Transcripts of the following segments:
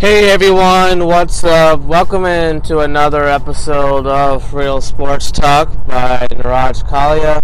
Hey everyone, what's up? Welcome into another episode of Real Sports Talk by Niraj Kalia.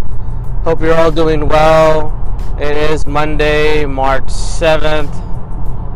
Hope you're all doing well. It is Monday, March 7th,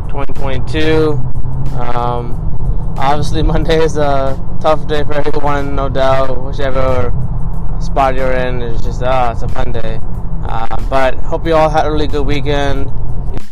2022. Um, obviously, Monday is a tough day for everyone, no doubt. Whichever spot you're in, it's just, ah, it's a Monday. Uh, but hope you all had a really good weekend.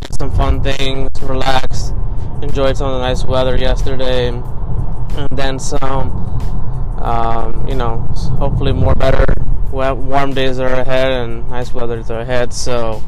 Did some fun things, relax enjoyed some of the nice weather yesterday, and then some. Um, you know, hopefully more better warm days are ahead and nice weather are ahead. So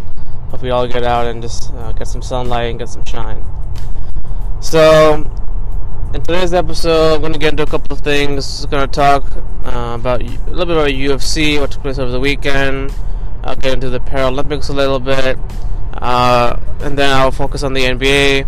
hope we all get out and just uh, get some sunlight and get some shine. So in today's episode, I'm going to get into a couple of things. I'm going to talk uh, about a little bit about UFC, what took place over the weekend. I'll get into the Paralympics a little bit, uh, and then I'll focus on the NBA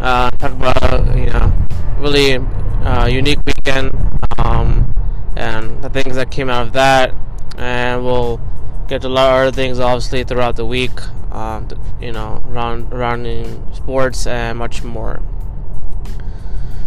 uh, talk about you know really uh, unique weekend um, and the things that came out of that, and we'll get to a lot of other things obviously throughout the week. Um, you know, around around in sports and much more.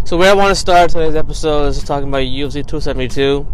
So where I want to start today's episode is talking about UFC 272,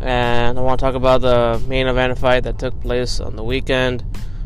and I want to talk about the main event fight that took place on the weekend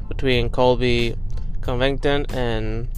between Colby Covington and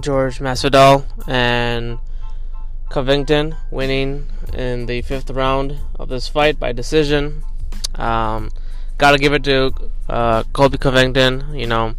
George Masvidal and Covington winning in the fifth round of this fight by decision. Um, gotta give it to uh, Colby Covington. You know,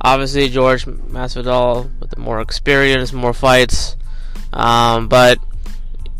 obviously George Masvidal with more experience, more fights, um, but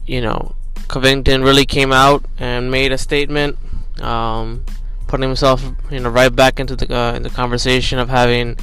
you know, Covington really came out and made a statement, um, putting himself you know right back into the uh, in the conversation of having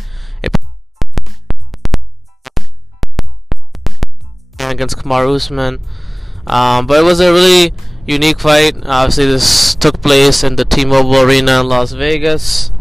against Kamaru Usman. Um, but it was a really unique fight. Obviously, this took place in the T-Mobile Arena in Las Vegas,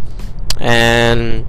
and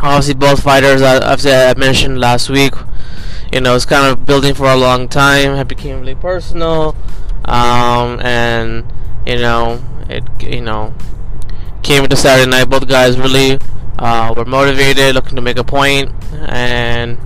obviously both fighters, as I mentioned last week, you know, it's kind of building for a long time. It became really personal, um, and you know, it you know came into Saturday night. Both guys really uh, were motivated, looking to make a point, and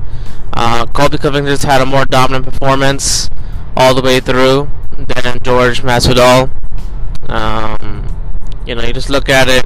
uh, Colby Covington had a more dominant performance all the way through than George Masvidal. Um, you know, you just look at it,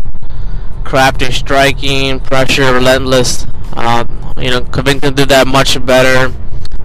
crafty striking, pressure, relentless. Uh, you know, Covington did that much better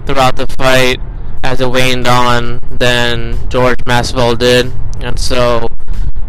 throughout the fight as it waned on than George Masvidal did, and so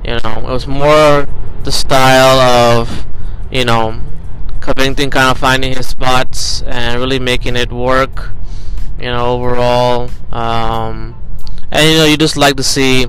you know, it was more the style of you know Covington kind of finding his spots and really making it work. You know, overall, um, and you know, you just like to see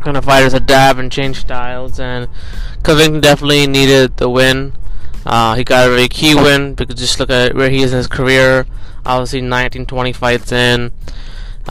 kind of fighters adapt and change styles. And Covington definitely needed the win. Uh, he got a very key win because just look at where he is in his career. Obviously, 19, 20 fights in.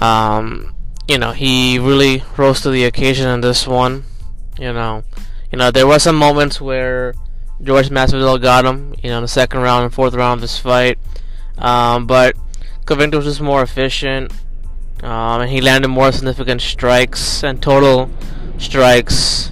Um, you know, he really rose to the occasion in this one. You know, you know, there were some moments where George Masvidal got him, you know, in the second round and fourth round of this fight. Um, but Covington was just more efficient, um, and he landed more significant strikes and total strikes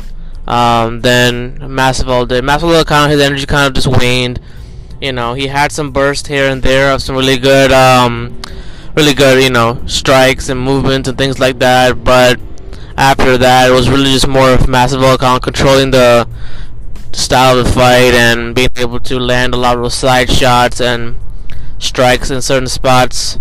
um, than Masvidal did. Masvidal kind of his energy kind of just waned. You know, he had some bursts here and there of some really good, um, really good, you know, strikes and movements and things like that. But after that, it was really just more of Masvidal kind of controlling the style of fight and being able to land a lot of side shots and strikes in certain spots.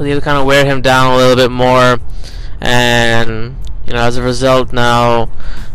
You kind of wear him down a little bit more, and you know as a result now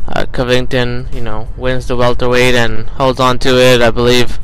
uh, Covington you know wins the welterweight and holds on to it, I believe.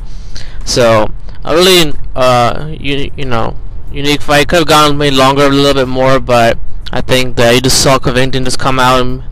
So a really uh, you, you know unique fight could have gone maybe longer a little bit more, but I think that you just saw Covington just come out and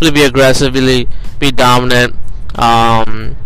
really be aggressive, really be dominant. Um,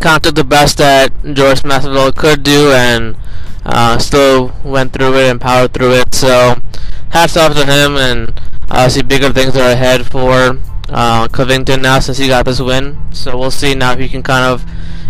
kind of the best that George Masvidal could do and uh, still went through it and powered through it. So hats off to him, and I obviously bigger things are ahead for uh, Covington now since he got this win. So we'll see now if he can kind of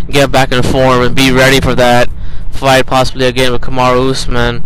get back in form and be ready for that fight, possibly again with Kamaru Usman,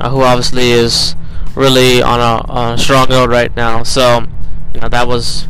uh, who obviously is really on a, a strong note right now. So you know that was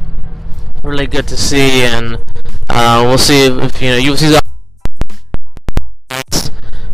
really good to see, and uh, we'll see if, if you know UFC's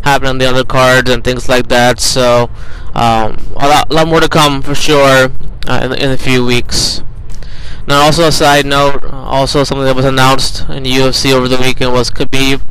happen on the other cards and things like that. So um, a, lot, a lot more to come for sure uh, in, in a few weeks. Now, also a side note, also something that was announced in the UFC over the weekend was Khabib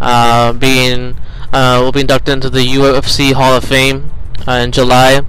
uh, being uh, will be inducted into the UFC Hall of Fame uh, in July,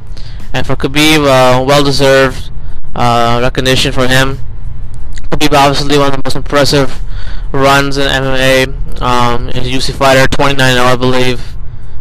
and for Khabib, uh, well-deserved uh, recognition for him. Khabib obviously one of the most impressive runs in MMA. Um, he's a UFC fighter, 29 I believe, if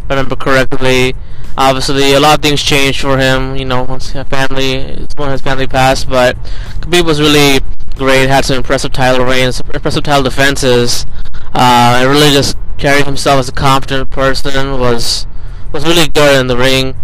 I remember correctly. Obviously, a lot of things changed for him. You know, once his family, when his family passed, but Khabib was really great. Had some impressive title reigns, impressive title defenses, uh, and really just carried himself as a confident person. Was was really good in the ring.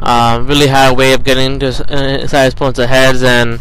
Um, really had a way of getting to inside his opponent's heads, and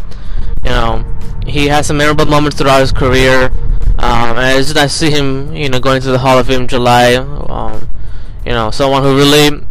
you know, he had some memorable moments throughout his career. Um, and it's just nice to see him, you know, going to the Hall of Fame in July. Um, you know, someone who really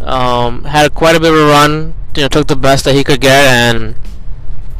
um, had quite a bit of a run. You know, took the best that he could get, and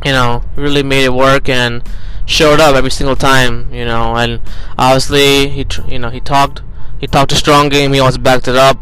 you know, really made it work and showed up every single time. You know, and obviously he, you know, he talked, he talked a strong game. He always backed it up.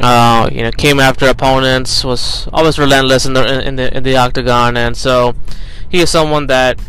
Uh, you know, came after opponents, was always relentless in the in the in the octagon, and so he is someone that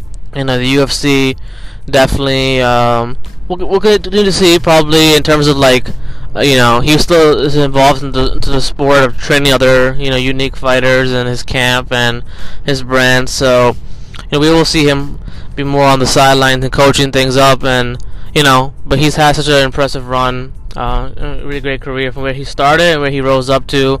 you know the UFC definitely um, we'll, we'll continue to see probably in terms of like uh, you know, he still is involved in the, the sport of training other, you know, unique fighters in his camp and his brand. So, you know, we will see him be more on the sidelines and coaching things up, and you know, but he's had such an impressive run, uh, a really great career from where he started and where he rose up to.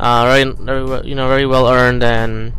Uh, very, very, you know, very well earned, and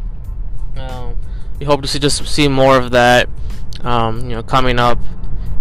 uh, we hope to see just see more of that, um, you know, coming up,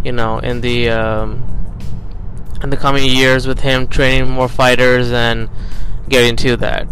you know, in the. Um, in the coming years with him training more fighters and getting to that.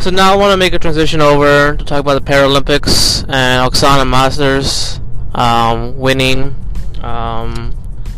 So now I want to make a transition over to talk about the Paralympics and Oksana Masters um, winning um,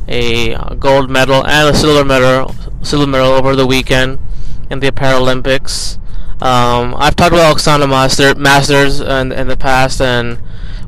a gold medal and a silver medal, silver medal over the weekend in the Paralympics. Um, I've talked about Oksana Master, Masters in, in the past and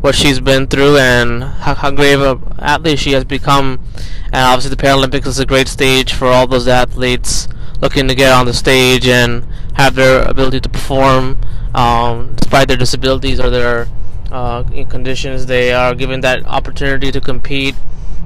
what she's been through and how, how great of an athlete she has become. And obviously, the Paralympics is a great stage for all those athletes looking to get on the stage and have their ability to perform um, despite their disabilities or their uh, conditions. They are given that opportunity to compete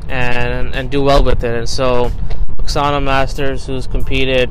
and and do well with it. And so, Oksana Masters, who's competed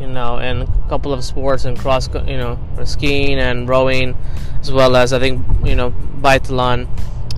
you know, and a couple of sports and cross, you know, skiing and rowing, as well as I think you know biathlon.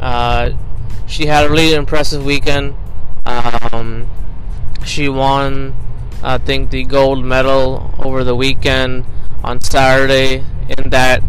Uh, she had a really impressive weekend. Um, she won, I think, the gold medal over the weekend on Saturday in that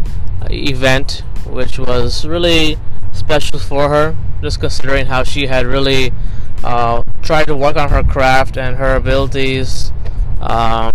event, which was really special for her, just considering how she had really uh, tried to work on her craft and her abilities um,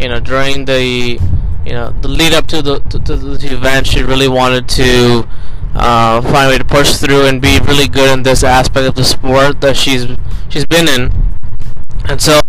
you know, during the you know the lead up to the to, to the event, she really wanted to uh, find a way to push through and be really good in this aspect of the sport that she's she's been in, and so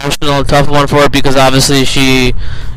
emotional tough one for her because obviously she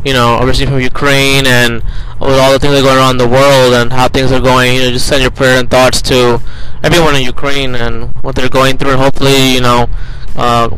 you know originally from Ukraine and with all the things that are going on in the world and how things are going you know just send your prayer and thoughts to everyone in Ukraine and what they're going through and hopefully you know uh,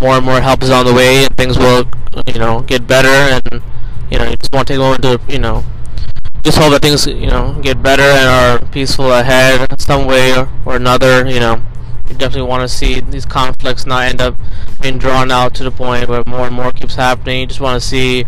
more and more help is on the way, and things will, you know, get better. And you know, you just want to take moment to, you know, just hope that things, you know, get better and are peaceful ahead some way or, or another. You know, you definitely want to see these conflicts not end up being drawn out to the point where more and more keeps happening. You just want to see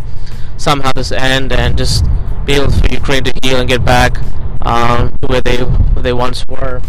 somehow this end and just be able for Ukraine to heal and get back um, to where they where they once were.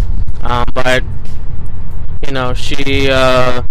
Um, but you know, she uh,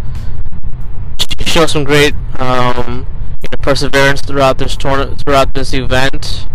she showed some great um, you know, perseverance throughout this tournament, throughout this event.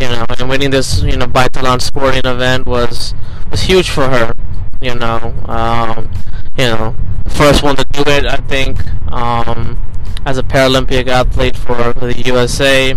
You know, and winning this you know biathlon sporting event was was huge for her. You know, um, you know, first one to do it, I think, um, as a Paralympic athlete for, for the USA,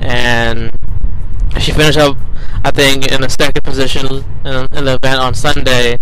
and she finished up, I think, in the second position in, in the event on Sunday.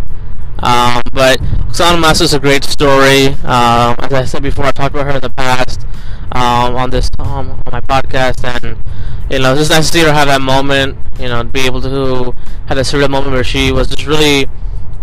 Um, but Oksana Master is a great story. Um, as I said before, I talked about her in the past um, on this um, on my podcast, and you know, it's just nice to see her have that moment. You know, be able to have that surreal moment where she was just really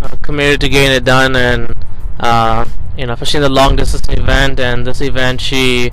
uh, committed to getting it done, and Uh, you know, especially in the long distance event and this event, she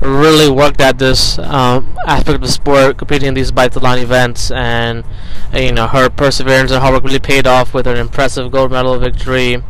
really worked at this um, aspect of the sport, competing in these biathlon events, and you know her perseverance and hard work really paid off with an impressive gold medal victory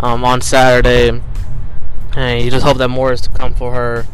um, on Saturday. And you just hope that more is to come for her,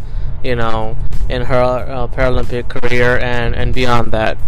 you know, in her uh, Paralympic career and and beyond that.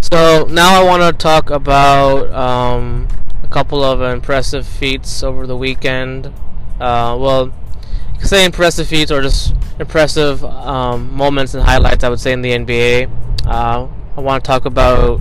So now I want to talk about um, a couple of impressive feats over the weekend. Uh, well, say impressive feats or just impressive um, moments and highlights, I would say, in the NBA. Uh, I want to talk about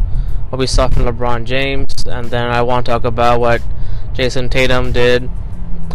what we saw from LeBron James, and then I want to talk about what Jayson Tatum did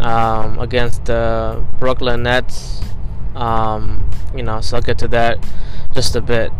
um, against the Brooklyn Nets. Um, you know, so I'll get to that just a bit.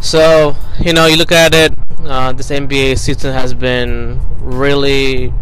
So, you know, you look at it, uh, this NBA season has been really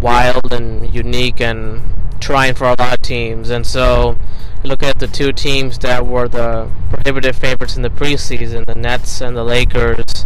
wild and unique and trying for a lot of teams. And so, look at the two teams that were the prohibitive favorites in the preseason, the Nets and the Lakers.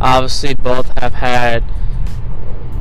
Obviously, both have had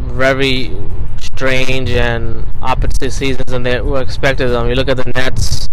very strange and opposite seasons than they were expected them. You look at the Nets,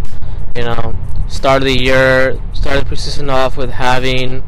you know, start of the year, started the preseason off with having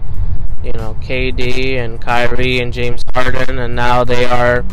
you know, KD and Kyrie and James Harden, and now they are,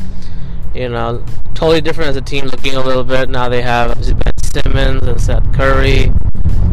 you know, totally different as a team, looking a little bit. Now they have Ben Simmons and Seth Curry,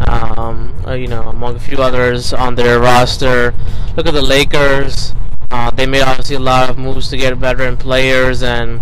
um, uh, you know, among a few others on their roster. Look at the Lakers. Uh, they made obviously a lot of moves to get veteran players, and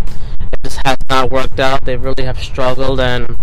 it just has not worked out. They really have struggled and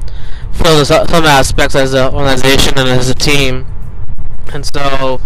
for some aspects as an organization and as a team. And so,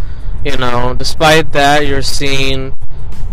you know, despite that, you're seeing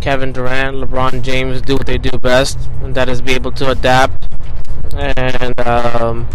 Kevin Durant, LeBron James do what they do best, and that is be able to adapt and, um,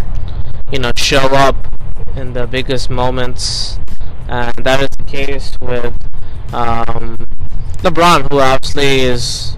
you know, show up in the biggest moments. And that is the case with um, LeBron, who obviously is,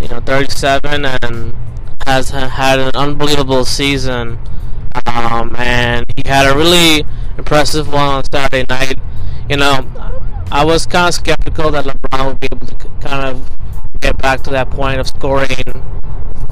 you know, 37 and has had an unbelievable season. Um, and he had a really impressive one on Saturday night. You know, I was kind of skeptical that LeBron would be able to kind of get back to that point of scoring,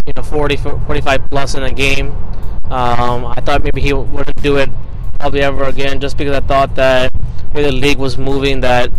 you know, 40, 45 plus in a game. Um, I thought maybe he wouldn't do it probably ever again, just because I thought that the league was moving, that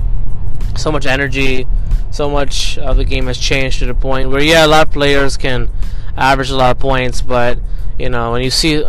so much energy, so much of the game has changed to the point where yeah, a lot of players can average a lot of points, but you know when you see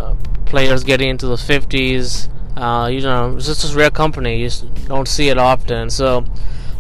players getting into the 50s uh, you know, it's just a rare company. You don't see it often. So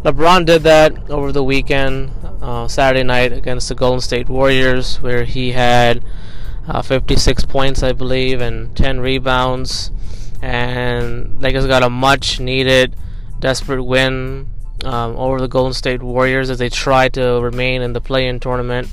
LeBron did that over the weekend, uh, Saturday night against the Golden State Warriors, where he had uh, 56 points, I believe, and 10 rebounds. And Lakers got a much needed, desperate win um, over the Golden State Warriors as they try to remain in the play-in tournament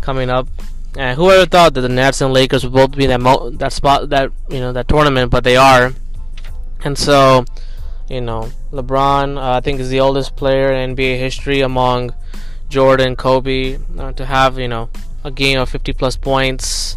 coming up. And whoever thought that the Nets and Lakers would both be that mo- that spot that you know that tournament, but they are. And so, you know, LeBron, uh, I think, is the oldest player in NBA history among Jordan, Kobe, uh, to have, you know, a game of 50 plus points,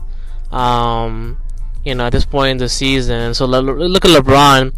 um, you know, at this point in the season. So look at LeBron,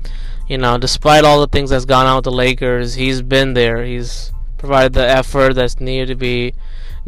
you know, despite all the things that's gone on with the Lakers, he's been there. He's provided the effort that's needed to be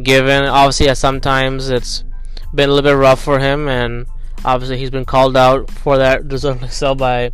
given. Obviously, at sometimes it's been a little bit rough for him, and obviously he's been called out for that, deservedly so by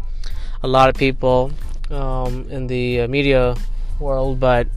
a lot of people um, in the uh, media world, but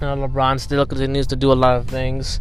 you know, LeBron still continues to do a lot of things.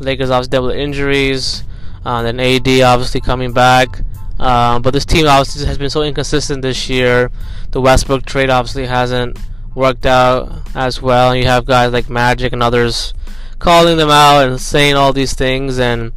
Lakers obviously dealt with injuries, uh, then AD obviously coming back. Uh, but this team obviously has been so inconsistent this year. The Westbrook trade obviously hasn't worked out as well. You have guys like Magic and others calling them out and saying all these things. And,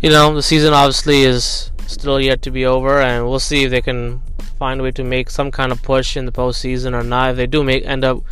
you know, the season obviously is still yet to be over. And we'll see if they can find a way to make some kind of push in the postseason or not. If they do make end up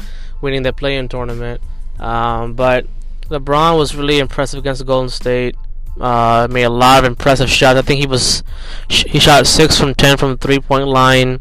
winning the play-in tournament, um, but LeBron was really impressive against Golden State. Uh, made a lot of impressive shots. I think he was he shot six from ten from the three-point line.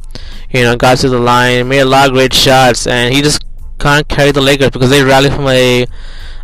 You know, got to the line, made a lot of great shots, and he just can't carry the Lakers because they rallied from a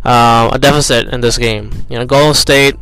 uh, a deficit in this game. You know, Golden State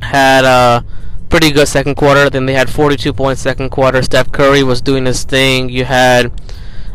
had uh, pretty good second quarter. Then they had 42 points second quarter. Steph Curry was doing his thing. You had,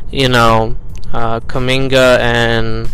you know, uh, Kuminga and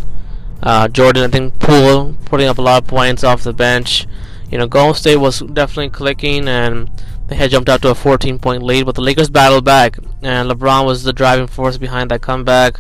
uh, Jordan. I think Poole putting up a lot of points off the bench. you know, Golden State was definitely clicking and they had jumped out to a 14 point lead, but the Lakers battled back, and LeBron was the driving force behind that comeback.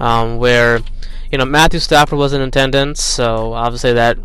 Um, where, you know, Matthew Stafford was in attendance, so obviously that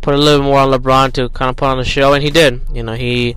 put a little more on LeBron to kind of put on the show, and he did. You know, he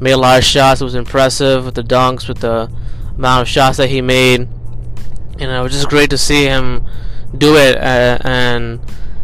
made a lot of shots. It was impressive with the dunks, with the amount of shots that he made. You know, it was just great to see him do it, uh, and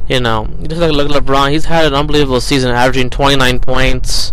you know, just like look at LeBron, he's had an unbelievable season, averaging 29 points,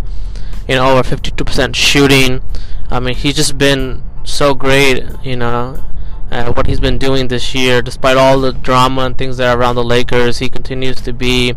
you know, over 52% shooting. I mean, he's just been so great, you know, at what he's been doing this year. Despite all the drama and things that are around the Lakers, he continues to be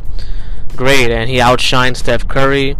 great, and he outshines Steph Curry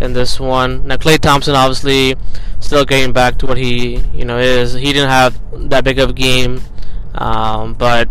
in this one. Now, Klay Thompson obviously still getting back to what he, you know, is. He didn't have that big of a game, um, but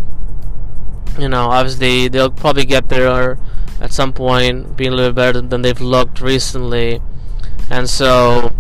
you know, obviously they'll probably get there at some point, being a little better than they've looked recently. And so,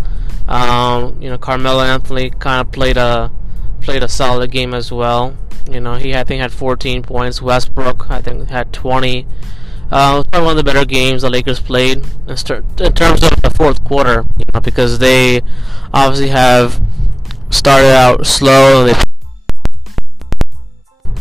um, you know, Carmelo Anthony kind of played a played a solid game as well. You know, he I think had 14 points. Westbrook I think had 20. Uh, it was probably one of the better games the Lakers played in, in terms of the fourth quarter. You know, because they obviously have started out slow.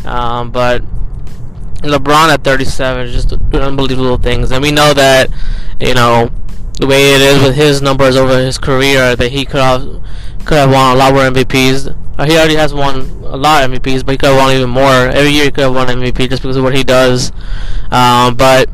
Um, but LeBron at 37 is just unbelievable things, and we know that you know the way it is with his numbers over his career that he could have could have won a lot more MVPs. Uh, he already has won a lot of MVPs, but he could have won even more. Every year he could have won MVP just because of what he does. Um, but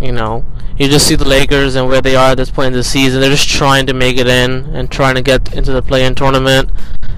you know, you just see the Lakers and where they are at this point in the season. They're just trying to make it in and trying to get into the play-in tournament.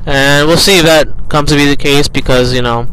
And we'll see if that comes to be the case because you know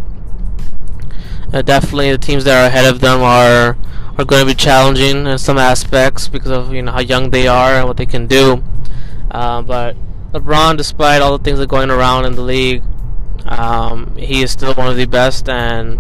uh, definitely, the teams that are ahead of them are are going to be challenging in some aspects because of you know how young they are and what they can do. Uh, but LeBron, despite all the things that are going around in the league, um, he is still one of the best. And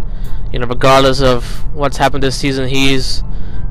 you know, regardless of what's happened this season, he's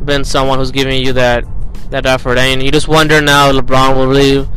been someone who's giving you that that effort. And you just wonder now, LeBron will really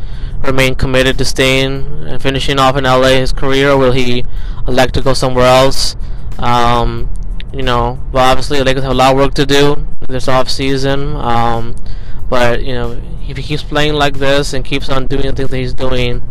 remain committed to staying and finishing off in LA his career, or will he elect to go somewhere else? Um, you know, but obviously the Lakers have a lot of work to do this off season. Um, but you know, if he keeps playing like this and keeps on doing the things that he's doing,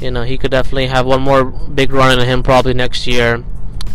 you know, he could definitely have one more big run in him probably next year.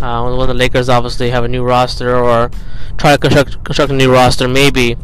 Uh, when the Lakers obviously have a new roster or try to construct, construct a new roster, maybe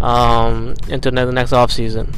um, into the next off season.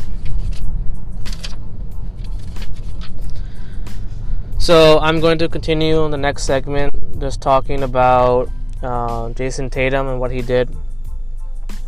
So I'm going to continue in the next segment, just talking about uh, Jayson Tatum and what he did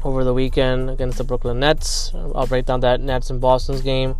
over the weekend against the Brooklyn Nets. I'll break down that Nets and Boston's game,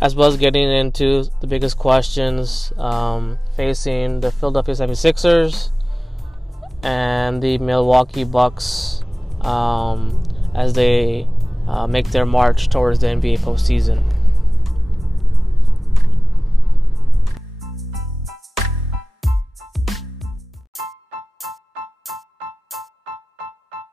as well as getting into the biggest questions um, facing the Philadelphia 76ers and the Milwaukee Bucks um, as they uh, make their march towards the NBA postseason.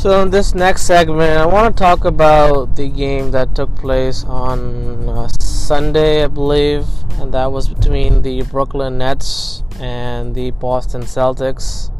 So in this next segment, I want to talk about the game that took place on uh, Sunday, I believe, and that was between the Brooklyn Nets and the Boston Celtics.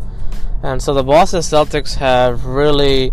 And so the Boston Celtics have really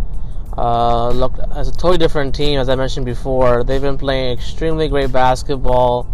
uh, looked as a totally different team, as I mentioned before. They've been playing extremely great basketball,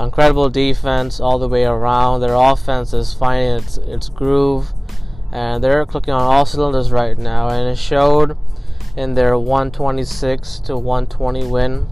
incredible defense all the way around. Their offense is finding its its groove and they're clicking on all cylinders right now and it showed in their 126 to 120 win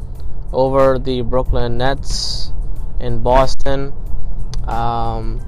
over the Brooklyn Nets in Boston. Um,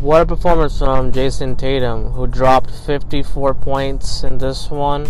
what a performance from Jayson Tatum, who dropped 54 points in this one.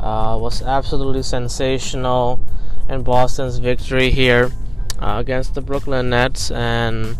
Uh, was absolutely sensational in Boston's victory here uh, against the Brooklyn Nets. And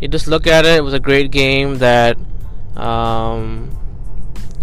you just look at it, it was a great game that um,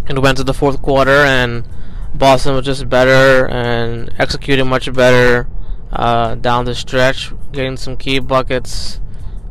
and went to the fourth quarter, and Boston was just better and executed much better uh, down the stretch, getting some key buckets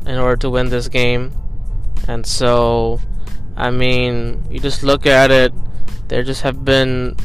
in order to win this game. And so, I mean, you just look at it, they just have been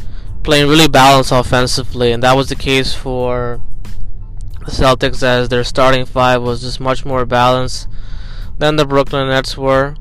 playing really balanced offensively, and that was the case for the Celtics as their starting five was just much more balanced than the Brooklyn Nets were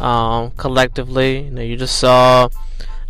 um, collectively. You know, you just saw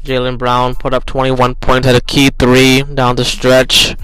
Jaylen Brown put up 21 points, had a key three down the stretch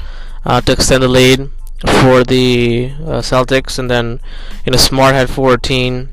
uh, to extend the lead for the uh, Celtics, and then you know Smart had 14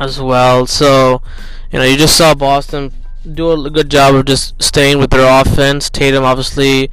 as well. So you know you just saw Boston do a good job of just staying with their offense. Tatum obviously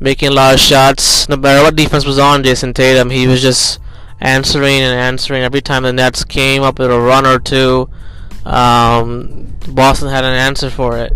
making a lot of shots. No matter what defense was on Jayson Tatum, he was just answering and answering every time the Nets came up with a run or two. Um, Boston had an answer for it.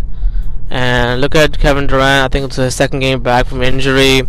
And look at Kevin Durant. I think it's his second game back from injury.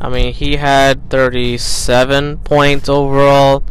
I mean, he had 37 points overall.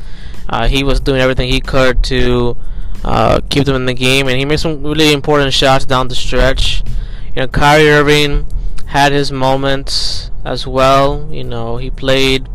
Uh, he was doing everything he could to uh, keep them in the game, and he made some really important shots down the stretch. You know, Kyrie Irving had his moments as well. You know, he played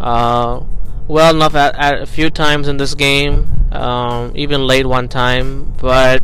uh, well enough at, at, a few times in this game, um, even late one time, but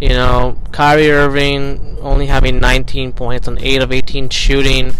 you know, Kyrie Irving only having 19 points on 8 of 18 shooting,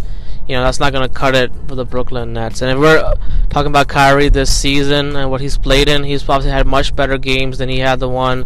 you know, that's not going to cut it for the Brooklyn Nets. And if we're talking about Kyrie this season and what he's played in, he's probably had much better games than he had the one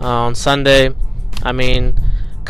uh, on Sunday. I mean,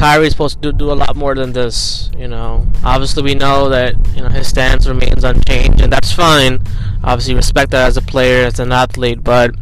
Kyrie's supposed to do, do a lot more than this, you know. Obviously, we know that, you know, his stance remains unchanged, and that's fine. Obviously, respect that as a player, as an athlete, but,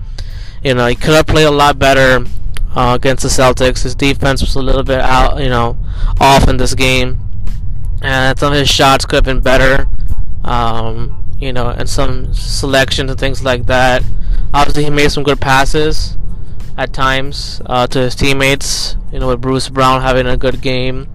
you know, he could have played a lot better uh, against the Celtics. His defense was a little bit out, you know, off in this game, and some of his shots could have been better. Um, you know, and some selections and things like that. Obviously, he made some good passes at times uh, to his teammates. You know, with Bruce Brown having a good game,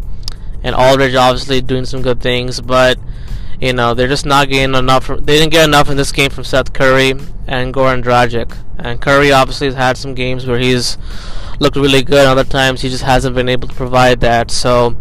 and Aldridge obviously doing some good things, but you know they're just not getting enough. From, they didn't get enough in this game from Seth Curry and Goran Dragic. And Curry obviously has had some games where he's looked really good. Other times he just hasn't been able to provide that. So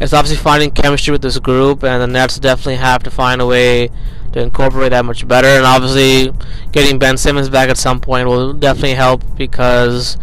it's obviously finding chemistry with this group, and the Nets definitely have to find a way to incorporate that much better. And obviously, getting Ben Simmons back at some point will definitely help because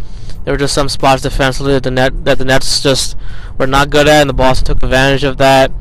there were just some spots defensively that the net that the Nets just were not good at, and the Boston took advantage of that.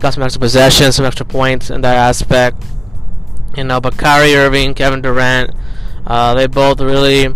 Got some extra possessions, some extra points in that aspect. You know, but Kyrie Irving, Kevin Durant, uh, they both really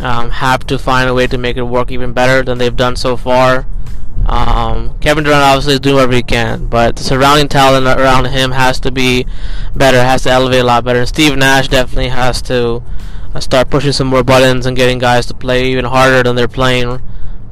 um, have to find a way to make it work even better than they've done so far. Um, Kevin Durant obviously is doing whatever he can, but the surrounding talent around him has to be better, has to elevate a lot better. And Steve Nash definitely has to uh, start pushing some more buttons and getting guys to play even harder than they're playing,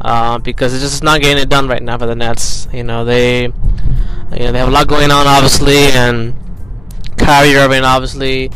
uh, because it's just not getting it done right now for the Nets. You know they, you know they have a lot going on obviously, and Kyrie Irving obviously,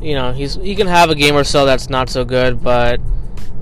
you know he's he can have a game or so that's not so good, but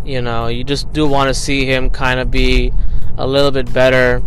you know, you just do want to see him kind of be a little bit better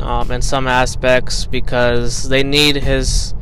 um, in some aspects because they need his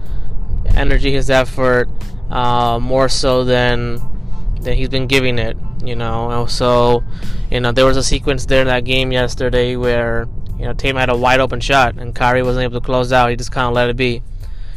energy, his effort, uh, more so than than he's been giving it. You know, so you know there was a sequence there in that game yesterday where you know Tatum had a wide open shot and Kyrie wasn't able to close out. He just kind of let it be.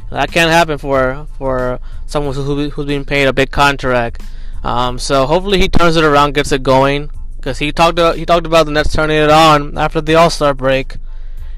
That can't happen for for someone who, who's being paid a big contract. Um, so hopefully he turns it around, gets it going, because he talked about, he talked about the Nets turning it on after the All Star break,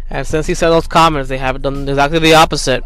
and since he said those comments, they have done exactly the opposite.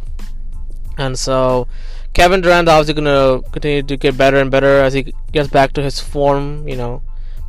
And so Kevin Durant obviously going to continue to get better and better as he gets back to his form. You know,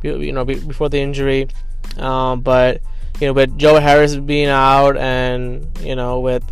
you know before the injury, um, but you know with Joe Harris being out and you know with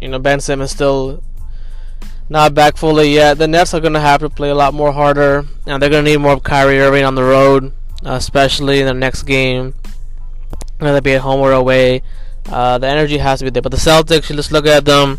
you know Ben Simmons still not back fully yet. The Nets are going to have to play a lot more harder, and they're going to need more of Kyrie Irving on the road, especially in the next game, whether it be at home or away. Uh, the energy has to be there. But the Celtics, just look at them,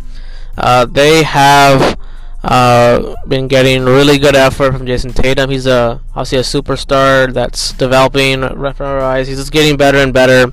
uh, they have uh, been getting really good effort from Jayson Tatum. He's a obviously a superstar that's developing right our eyes. He's just getting better and better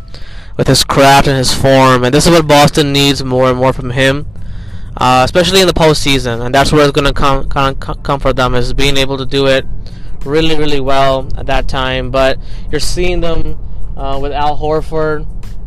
with his craft and his form, and this is what Boston needs more and more from him uh, especially in the postseason, and that's where it's going to come come come for them is being able to do it really really well at that time. But you're seeing them uh, with Al Horford,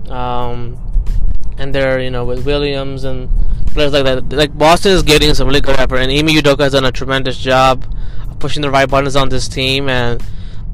um, and they're you know with Williams and players like that. Like Boston is getting some really good effort, and Ime Udoka has done a tremendous job pushing the right buttons on this team and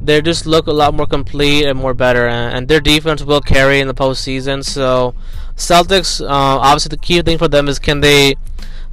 they just look a lot more complete and more better, and, and their defense will carry in the postseason. So, Celtics, uh, obviously, the key thing for them is can they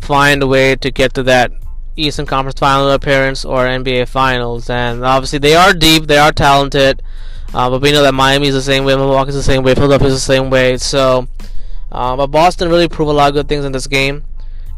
find a way to get to that Eastern Conference Final appearance or NBA Finals, and obviously they are deep, they are talented. Uh, but we know that Miami is the same way, Milwaukee is the same way, Philadelphia is the same way. So, uh, but Boston really proved a lot of good things in this game.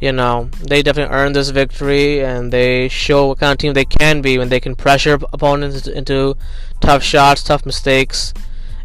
You know, they definitely earned this victory, and they show what kind of team they can be when they can pressure opponents into tough shots, tough mistakes.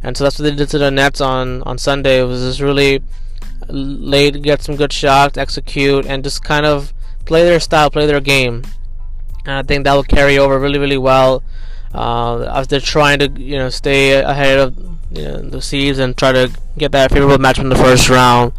And so that's what they did to the Nets on on Sunday. It was just really late, get some good shots, execute, and just kind of play their style, play their game. And I think that will carry over really, really well uh, as they're trying to, you know, stay ahead of you know, the seeds and try to get that favorable match in the first round.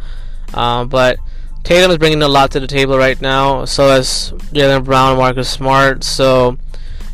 Uh, but Tatum is bringing a lot to the table right now. So as Jaylen Brown, Marcus Smart. So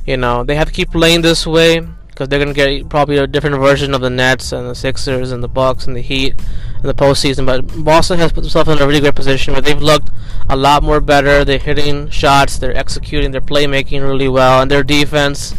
you know they have to keep playing this way because they're gonna get probably a different version of the Nets and the Sixers and the Bucks and the Heat in the postseason. But Boston has put themselves in a really great position where they've looked a lot more better. They're hitting shots, they're executing, they're playmaking really well, and their defense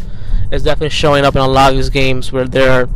is definitely showing up in a lot of these games where they're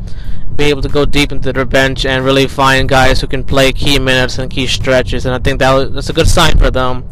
be able to go deep into their bench and really find guys who can play key minutes and key stretches. And I think that that's a good sign for them,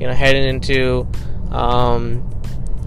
you know, heading into um,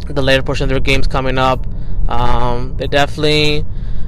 the later portion of their games coming up. Um, they definitely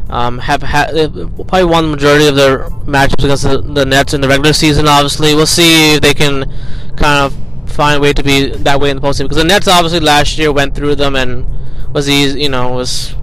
um, have had probably won the majority of their matchups against the, the, Nets in the regular season. Obviously, we'll see if they can kind of find a way to be that way in the postseason. Because the Nets obviously last year went through them and was easy, you know, was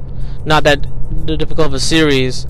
not that difficult of a series.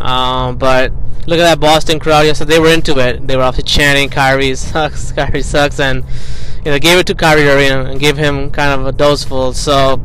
Um, but look at that Boston crowd. Yes, they were into it. They were obviously chanting Kyrie sucks, Kyrie sucks, and you know gave it to Kyrie Irving and gave him kind of a doseful. So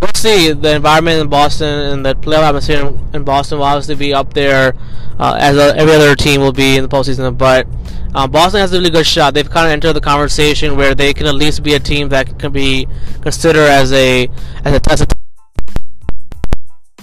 we'll see. The environment in Boston and the playoff atmosphere in Boston will obviously be up there uh, as a, every other team will be in the postseason. But um, Boston has a really good shot. They've kind of entered the conversation where they can at least be a team that can be considered as a as a test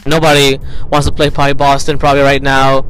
nobody wants to play probably Boston probably right now,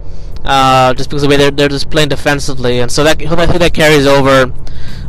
uh, just because of the way they're, they're just playing defensively, and so that I think that carries over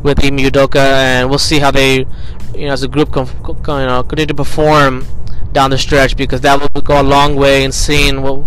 with Ime Udoka, and we'll see how they, you know, as a group, you know, continue to perform down the stretch because that will go a long way in seeing what,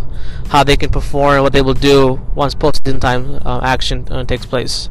how they can perform and what they will do once postseason time uh, action uh, takes place.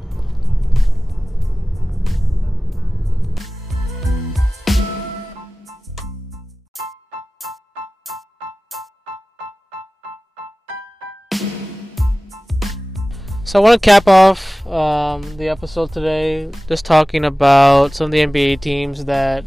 So I want to cap off um, the episode today just talking about some of the NBA teams that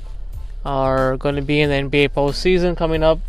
are going to be in the NBA postseason coming up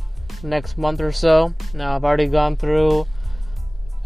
next month or so. Now I've already gone through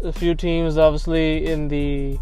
a few teams, obviously in the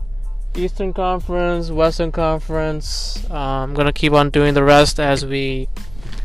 Eastern Conference, Western Conference. Uh, I'm gonna keep on doing the rest as we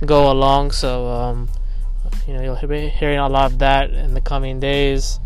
go along. So um, you know you'll be hearing a lot of that in the coming days.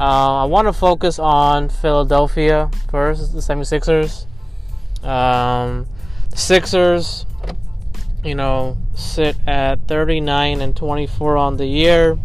Uh, I want to focus on Philadelphia first, the 76ers. Um, Sixers, you know, sit at 39 and 24 on the year.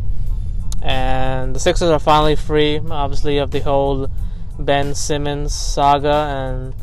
And the Sixers are finally free, obviously, of the whole Ben Simmons saga and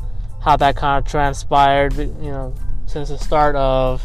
how that kind of transpired, you know, since the start of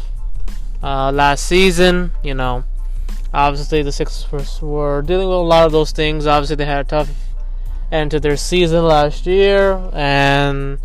uh, last season. You know, Obviously, the Sixers were dealing with a lot of those things. Obviously, they had a tough end to their season last year, and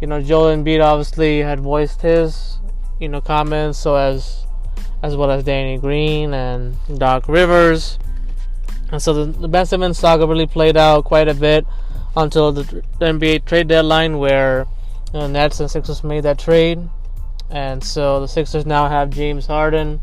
you know, Joel Embiid obviously had voiced his you know comments, so as as well as Danny Green and Doc Rivers. And so the, the Ben Simmons saga really played out quite a bit until the, NBA trade deadline, where you know, Nets and Sixers made that trade, and so the Sixers now have James Harden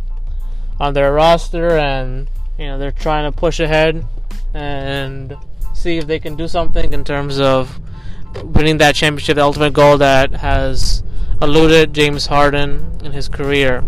on their roster, and you know they're trying to push ahead and see if they can do something in terms of winning that championship, the ultimate goal that has eluded James Harden in his career.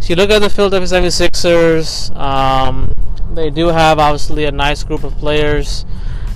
So you look at the Philadelphia 76ers, um, they do have obviously a nice group of players.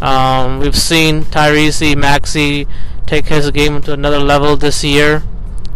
Um, we've seen Tyrese Maxey take his game to another level this year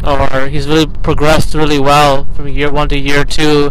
or he's really progressed really well from year one to year two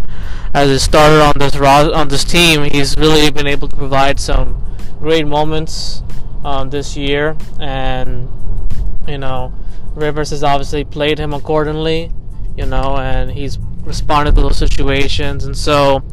as a starter on this on this team. He's really been able to provide some great moments um, this year, and you know, Rivers has obviously played him accordingly, you know, and he's responded to those situations, and so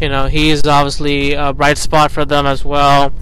you know he's obviously a bright spot for them as well.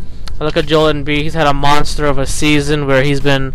I look at Joel Embiid; he's had a monster of a season where he's been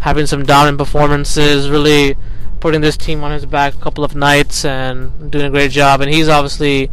having some dominant performances, really putting this team on his back a couple of nights and doing a great job. And he's obviously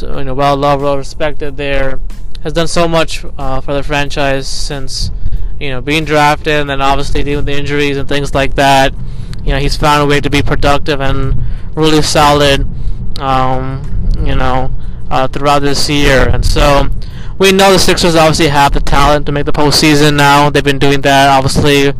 you know well loved, well respected there. Has done so much uh, for the franchise since you know being drafted, and then obviously dealing with the injuries and things like that. You know he's found a way to be productive and really solid. Um, you know uh, throughout this year, and so we know the Sixers obviously have the talent to make the postseason now. They've been doing that obviously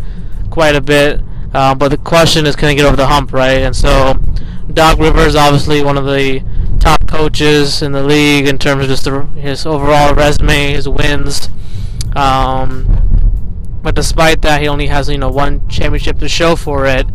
quite a bit. Uh, but the question is, can they get over the hump, right? And so, Doc Rivers, obviously one of the top coaches in the league in terms of just the, his overall resume, his wins. Um, but despite that, he only has you know one championship to show for it.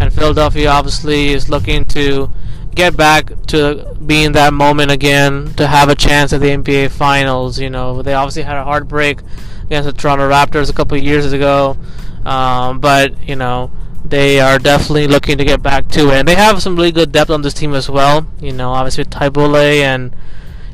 And Philadelphia obviously is looking to get back to being that moment again to have a chance at the NBA Finals. You know, they obviously had a heartbreak against the Toronto Raptors a couple years ago. Um, but you know they are definitely looking to get back to it, and they have some really good depth on this team as well. You know, obviously Thybulle and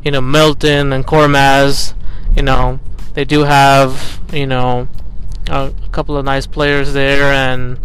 you know Milton and Korkmaz. You know, they do have you know a, a couple of nice players there, and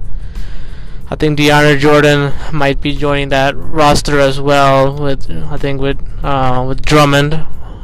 I think DeAndre Jordan might be joining that roster as well. With I think with uh, with Drummond,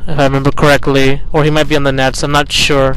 if I remember correctly, or he might be on the Nets. I'm not sure.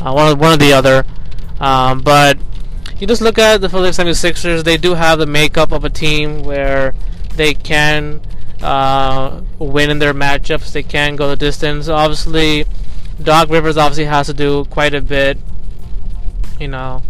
Uh, one one or the other. Um, but you just look at the Philadelphia 76ers, they do have the makeup of a team where they can uh, win in their matchups, they can go the distance. Obviously, Doc Rivers obviously has to do quite a bit, you know,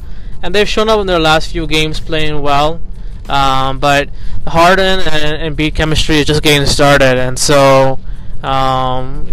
and they've shown up in their last few games playing well. Um, but Harden and, and chemistry is just getting started, and so um,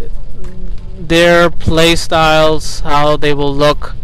their play styles, how they will look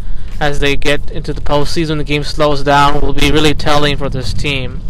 as they get into the postseason, the game slows down, will be really telling for this team.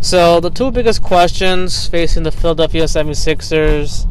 So, the two biggest questions facing the Philadelphia 76ers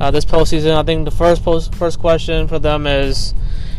uh, this postseason, I think the first post, first question for them is,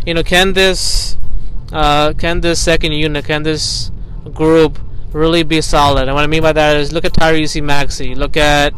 you know, can this uh, can this second unit, can this group really be solid? And what I mean by that is, look at Tyrese Maxey, look at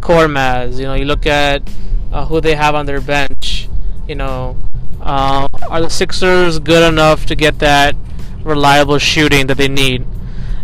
Korkmaz, you know, you look at uh, who they have on their bench, you know, uh, are the Sixers good enough to get that reliable shooting that they need?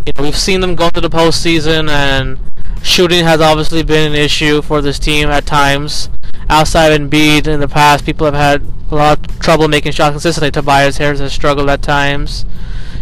You know, we've seen them go into the postseason, and shooting has obviously been an issue for this team at times. Outside Embiid in the past, people have had a lot of trouble making shots consistently. Tobias Harris has struggled at times.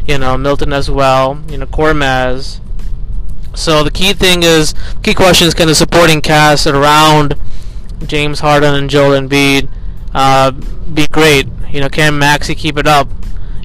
You know, Milton as well. You know, Korkmaz. So the key thing is, key question is, can the supporting cast around James Harden and Joel Embiid uh, be great. You know, can Maxey keep it up?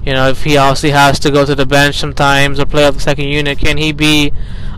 You know, if he obviously has to go to the bench sometimes or play off the second unit, can he be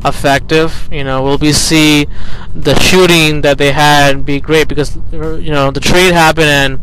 effective? You know, will we see the shooting that they had be great? Because you know the trade happened and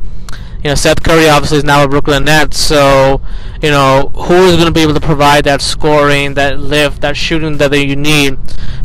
you know Seth Curry obviously is now a Brooklyn Nets, so you know who is going to be able to provide that scoring, that lift, that shooting that you need?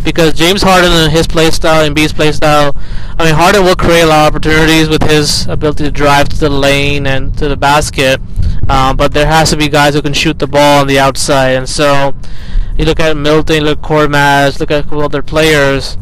Because James Harden and his play style and B's play style, I mean Harden will create a lot of opportunities with his ability to drive to the lane and to the basket, uh, but there has to be guys who can shoot the ball on the outside, and so you look at Milton, look at Korkmaz, look at other players,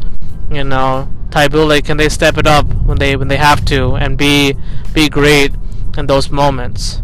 you know. Thybulle, can they step it up when they when they have to and be be great in those moments?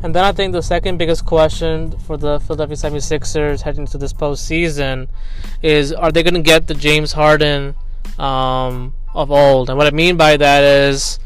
And then I think the second biggest question for the Philadelphia 76ers heading into this postseason is are they going to get the James Harden um, of old? And what I mean by that is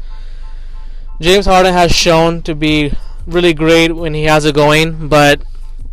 James Harden has shown to be really great when he has it going, but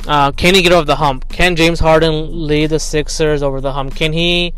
uh, can he get over the hump? Can James Harden lead the Sixers over the hump? Can he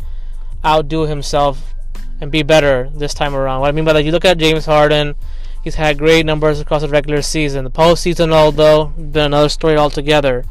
outdo himself and be better this time around. What I mean by that, you look at James Harden, he's had great numbers across the regular season. The postseason, although, been another story altogether.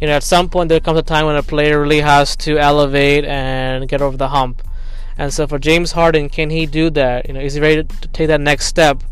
You know, at some point there comes a time when a player really has to elevate and get over the hump. And so for James Harden, can he do that? You know, is he ready to take that next step?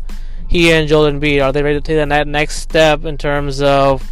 He and Joel Embiid, are they ready to take that next step in terms of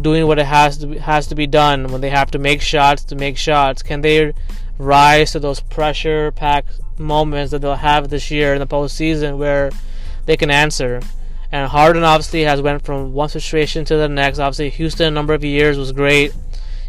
doing what it has to be, has to be done when they have to make shots to make shots? Can they rise to those pressure packed moments that they'll have this year in the postseason where they can answer. And Harden obviously has went from one situation to the next. Obviously, Houston a number of years was great.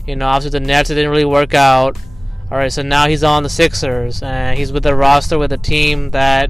You know, obviously the Nets didn't really work out. All right, so now he's on the Sixers and he's with a roster with a team that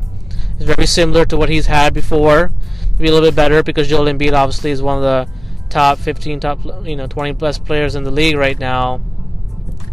is very similar to what he's had before. Maybe a little bit better because Joel Embiid obviously is one of the top 15, top you know 20 plus players in the league right now.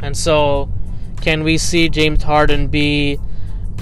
And so can we see James Harden be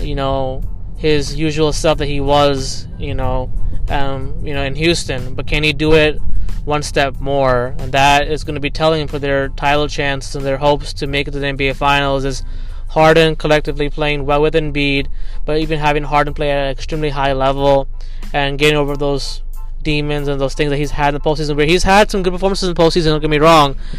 you know, his usual stuff that he was, you know, um, you know, in Houston. But can he do it one step more? And that is going to be telling for their title chances and their hopes to make it to the NBA Finals. Is Harden collectively playing well with Embiid, but even having Harden play at an extremely high level and getting over those demons and those things that he's had in the postseason. Where he's had some good performances in the postseason, don't get me wrong,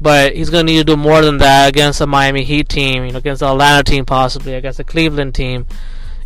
but he's going to need to do more than that against the Miami Heat team, you know, against the Atlanta team, possibly against the Cleveland team,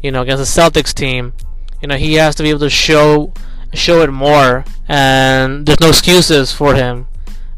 you know, against the Celtics team. You know, he has to be able to show show it more, and there's no excuses for him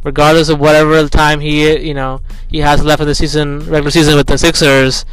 regardless of whatever time he you know he has left in the season regular season with the Sixers,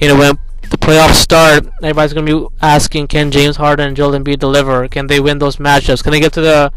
you know when the playoffs start, everybody's gonna be asking, can James Harden and Joel Embiid deliver? Can they win those matchups? Can they get to the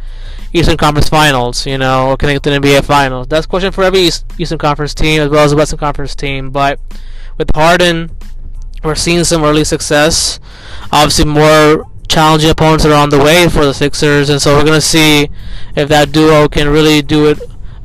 Eastern Conference Finals? You know, or can they get to the NBA Finals? That's a question for every Eastern Conference team as well as the Western Conference team. But with Harden, we're seeing some early success. Obviously, more challenging opponents are on the way for the Sixers, and so we're gonna see if that duo can really do it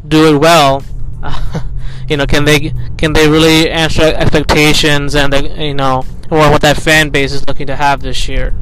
do it well, you know, can they can they really answer expectations and the, you know what that fan base is looking to have this year.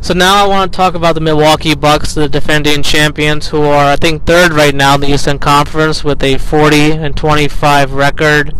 So now I want to talk about the Milwaukee Bucks, the defending champions, who are I think third right now in the Eastern Conference with a 40 and 25 record.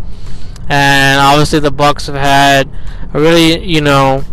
And obviously the Bucks have had a really you know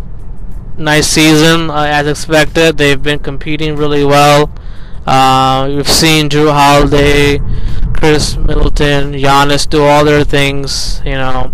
nice season uh, as expected. They've been competing really well. Uh, we've seen Jrue Holiday, Khris Middleton, Giannis do all their things. You know,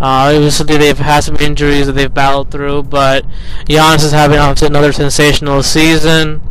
uh, obviously they've had some injuries that they've battled through, but Giannis is having another sensational season.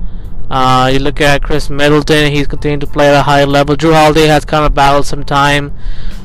Uh, you look at Khris Middleton; he's continuing to play at a high level. Jrue Holiday has kind of battled some time,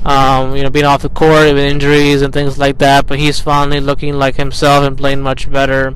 um, you know, being off the court with injuries and things like that. But he's finally looking like himself and playing much better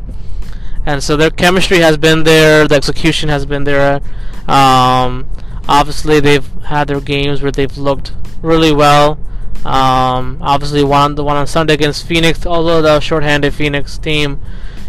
and so their chemistry has been there, the execution has been there. Um, obviously, they've had their games where they've looked really well. Um, obviously, one the one on Sunday against Phoenix, although the shorthanded Phoenix team,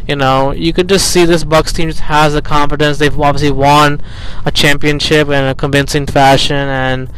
you know, you could just see this Bucks team just has the confidence. They've obviously won a championship in a convincing fashion, and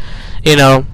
you know,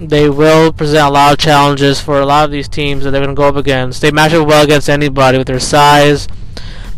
they will present a lot of challenges for a lot of these teams that they're going to go up against. They match up well against anybody with their size,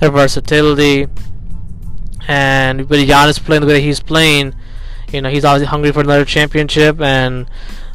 their versatility, and with Giannis playing the way he's playing, you know, he's obviously hungry for another championship, and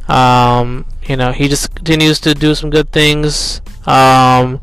um, you know, he just continues to do some good things. Um,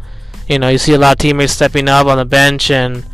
you know, you see a lot of teammates stepping up on the bench, and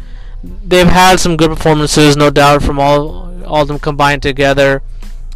they've had some good performances, no doubt, from all all of them combined together,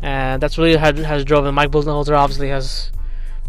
and that's really has, has driven. Mike Budenholzer obviously has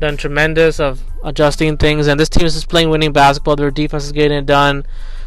done tremendous of adjusting things, and this team is just playing winning basketball. Their defense is getting it done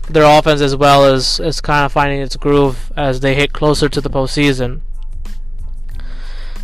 their offense as well as is kind of finding its groove as they hit closer to the postseason.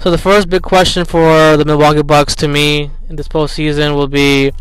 So the first big question for the Milwaukee Bucks to me in this postseason will be,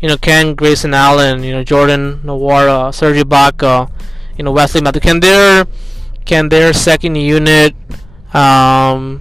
you know, can Grayson Allen, you know, Jordan Nwora, Serge Ibaka, you know, Wesley Matthews, can their can their second unit um,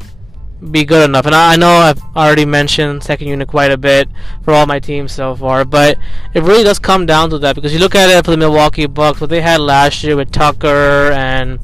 be good enough. And I, know I've already mentioned second unit quite a bit for all my teams so far, but it really does come down to that because you look at it for the Milwaukee Bucks, what they had last year with Tucker and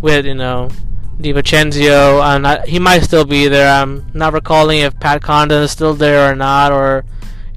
with you know DiVincenzo, and I, he might still be there. I'm not recalling if Pat Connaughton is still there or not, or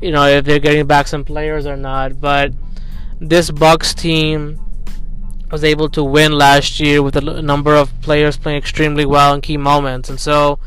you know if they're getting back some players or not. But this Bucks team was able to win last year with a number of players playing extremely well in key moments, and so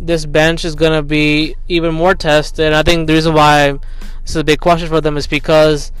this bench is going to be even more tested. I think the reason why this is a big question for them is because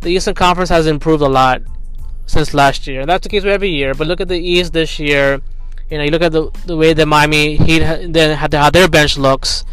the Eastern Conference has improved a lot since last year. And that's the case with every year. But look at the East this year. You know, you look at the the way the Miami Heat then had how their bench looks.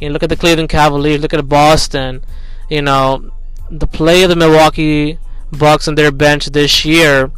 You know, look at the Cleveland Cavaliers. Look at Boston. You know, the play of the Milwaukee Bucks on their bench this year,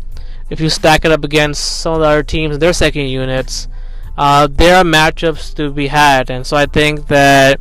if you stack it up against some of the other teams and their second units, uh, there are matchups to be had. And so I think that,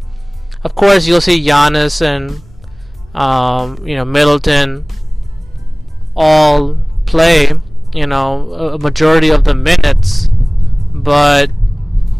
of course, you'll see Giannis and um, you know Middleton all play, you know, a majority of the minutes, but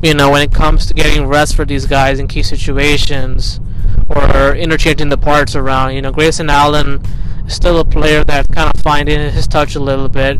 you know when it comes to getting rest for these guys in key situations or interchanging the parts around, you know, Grayson Allen still a player that's kind of finding his touch a little bit.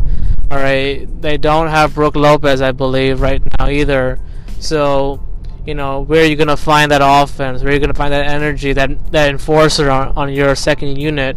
All right, they don't have Brook Lopez, I believe, right now either. So, you know, where are you gonna find that offense? Where are you gonna find that energy, that that enforcer on, on your second unit?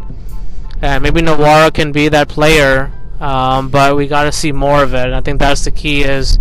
And maybe Nwora can be that player, um, but we got to see more of it. And I think that's the key: is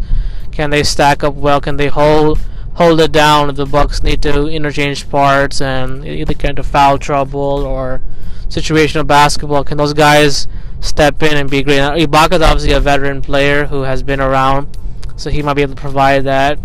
can they stack up well? Can they hold hold it down if the Bucks need to interchange parts and either get into foul trouble or situational basketball? Can those guys step in and be great? Now, Ibaka's obviously a veteran player who has been around, so he might be able to provide that.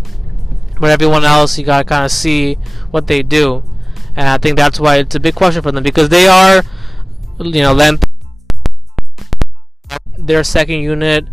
But everyone else, you gotta kind of see what they do, and I think that's why it's a big question for them because they are, you know, length. Their second unit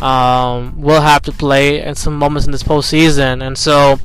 um, will have to play in some moments in this postseason, and so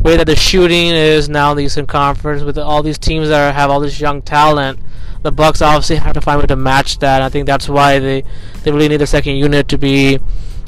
way that the shooting is now in the Eastern Conference with all these teams that are, have all this young talent, the Bucks obviously have to find a way to match that. I think that's why they they really need their second unit to be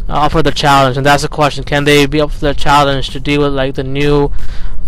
uh, up for the challenge, and that's the question: Can they be up for the challenge to deal with like the new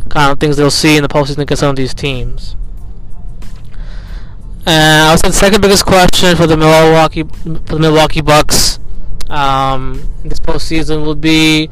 kind of things they'll see in the postseason against some of these teams? And I say the second biggest question for the Milwaukee for the Milwaukee Bucks um, this postseason will be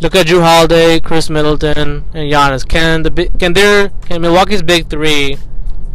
look at Jrue Holiday, Khris Middleton, and Giannis. Can the can their can Milwaukee's big three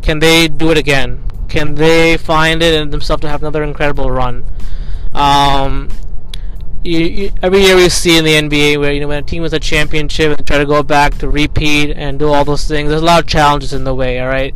can they do it again? Can they find it in themselves to have another incredible run? Um, you, you, every year we see in the NBA where you know when a team wins a championship and try to go back to repeat and do all those things. There's a lot of challenges in the way. All right,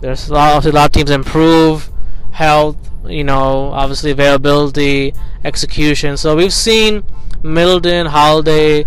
there's a lot, a lot of teams improve health, you know, obviously availability, execution. So we've seen Middleton, Holiday,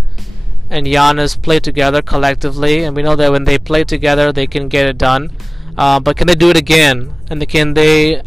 and Giannis play together collectively, and we know that when they play together, they can get it done. Uh, but can they do it again? And can they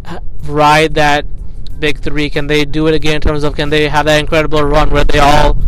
ride that big three? Can they do it again in terms of can they have that incredible run where they all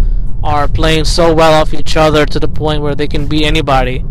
are playing so well off each other to the point where they can beat anybody?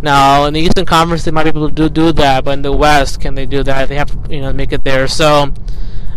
Now in the Eastern Conference, they might be able to do, do that, but in the West, can they do that? They have to you know make it there. So.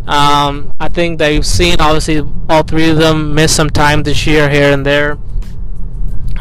Um, I think that you've seen obviously all three of them miss some time this year here and there.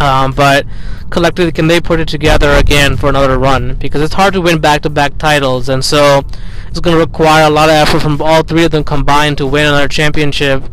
Um, but collectively, can they put it together again for another run? Because it's hard to win back-to-back titles, and so it's going to require a lot of effort from all three of them combined to win another championship.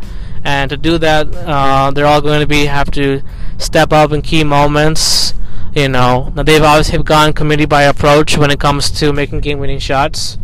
And to do that, uh, they're all going to be have to step up in key moments. You know, now they've obviously gone committee by approach when it comes to making game-winning shots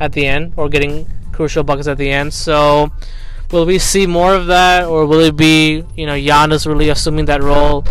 at the end or getting crucial buckets at the end. So Will we see more of that, or will it be you know Giannis really assuming that role?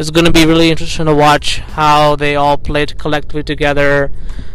It's going to be really interesting to watch how they all played collectively together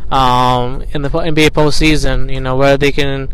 um, in the NBA postseason. You know where they can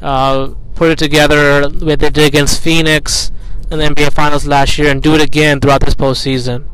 uh, put it together what they did against Phoenix in the NBA Finals last year and do it again throughout this postseason.